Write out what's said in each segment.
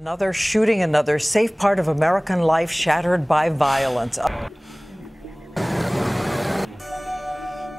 Another shooting, another safe part of American life shattered by violence.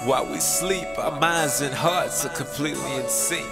While we sleep, our minds and hearts are completely in sync.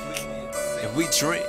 And we dream.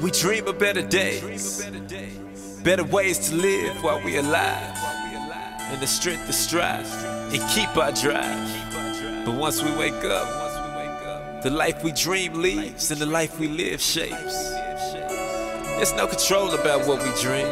We dream of better days, better ways to live while we're alive, and the strength to strive and keep our drive. But once we wake up, the life we dream leaves and the life we live shapes. There's no control about what we dream,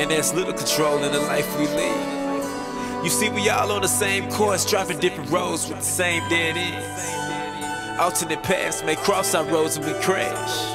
and there's little control in the life we lead. You see, we all on the same course, driving different roads with the same dead ends. Alternate paths may cross our roads and we crash.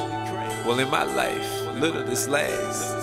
Well, in my life, little is last,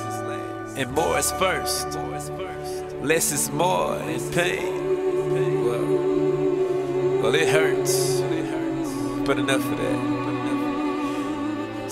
and more is first. Less is more in pain. Well, well, it hurts, but enough of that.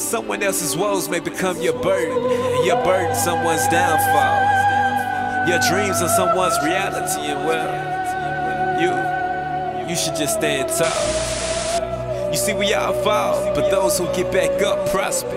Someone else's woes may become your burden, your burden someone's downfall. Your dreams are someone's reality, and well, you, you should just stand tall. You see, we all fall, but those who get back up prosper.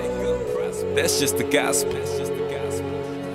That's just the gospel.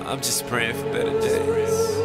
I'm just praying for better days.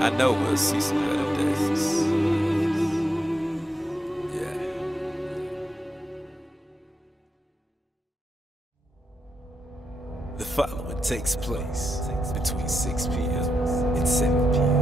I know we'll see some better days. The following takes place between 6 p.m. and 7 p.m.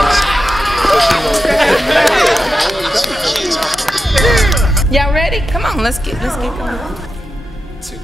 We Come on, let's get let's get going. two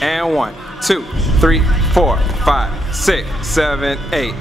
And one, two, three, four, five, six, seven, eight.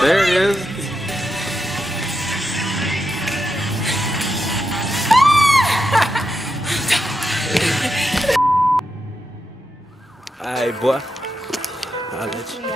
There it is. Alright, boy. I'll let you.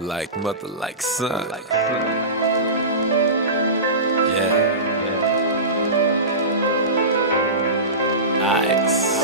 Like mother, like son. Yeah. yeah. Ice.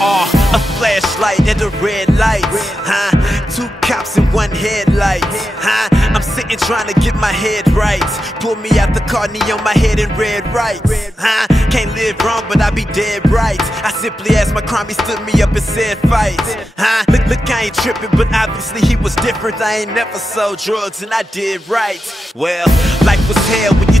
Uh, a flashlight and a red light, huh? Two cops and one headlight, huh? I'm sitting trying to get my head right. Pull me out the car, knee on my head in red right, huh? Can't live wrong, but I be dead right. I simply asked my crime, he stood me up and said fight, huh? Look, look, I ain't tripping, but obviously he was different. I ain't never sold drugs and I did right. Well, life was hell when you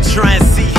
try and see.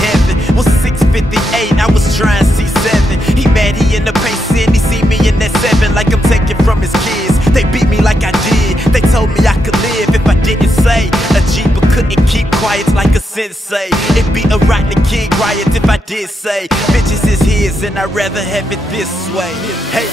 Was 658, I was trying to see seven. He mad, he in the paint, sin, he see me in that seven like I'm taking from his kids. They beat me like I did. They told me I could live if I didn't say a G, but couldn't keep quiet like a sensei. It'd be a rotten king riot if I did say bitches is his, and I'd rather have it this way. Hey.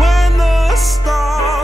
When the stars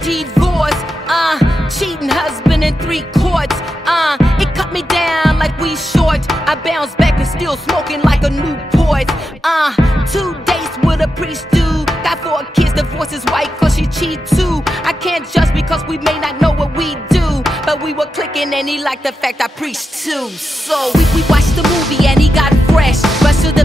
divorce. Uh, cheating husband in three courts. Uh, it cut me down like we short. I bounce back and still smoking like a Newport. Uh, two dates with a priest dude. Got four kids, divorce his wife cause she cheat too. I can't judge because we may not know what we do. But we were clicking and he liked the fact I preached too. So we, we watched the movie and he got fresh. Rushed to the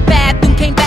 bathroom,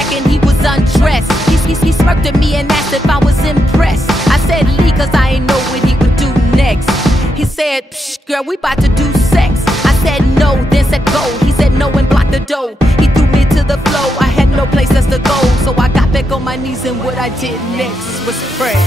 second he was undressed. He, he, he smirked at me and asked if I was impressed. I said, Lee, cause I ain't know what he would do next. He said, Psh, girl, we about to do sex. I said no, then said go. He said no and blocked the door. He threw me to the floor. I had no place else to go. So I got back on my knees and what I did next was pray.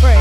pray.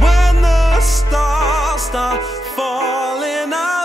When the stars start falling out.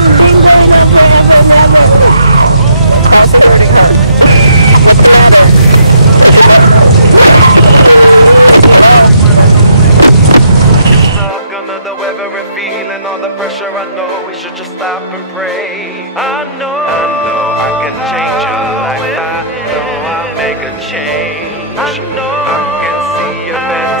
stop and pray. I know I, know I can change your life. I know I'll make a change. I know I can see a better.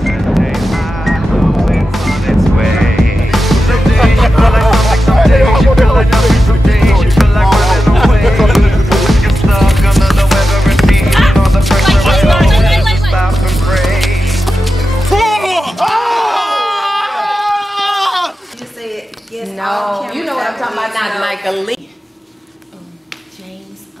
Um, James. Uh,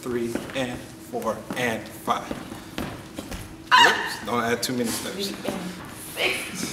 Three and four and five. Oops, don't add too many steps.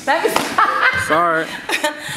sorry.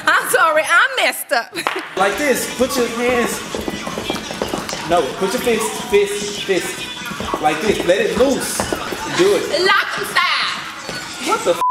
I'm sorry, I messed up. like this, put your hands. No, put your fist, fist, fist. Like this, let it loose. Do it. Lock style. What the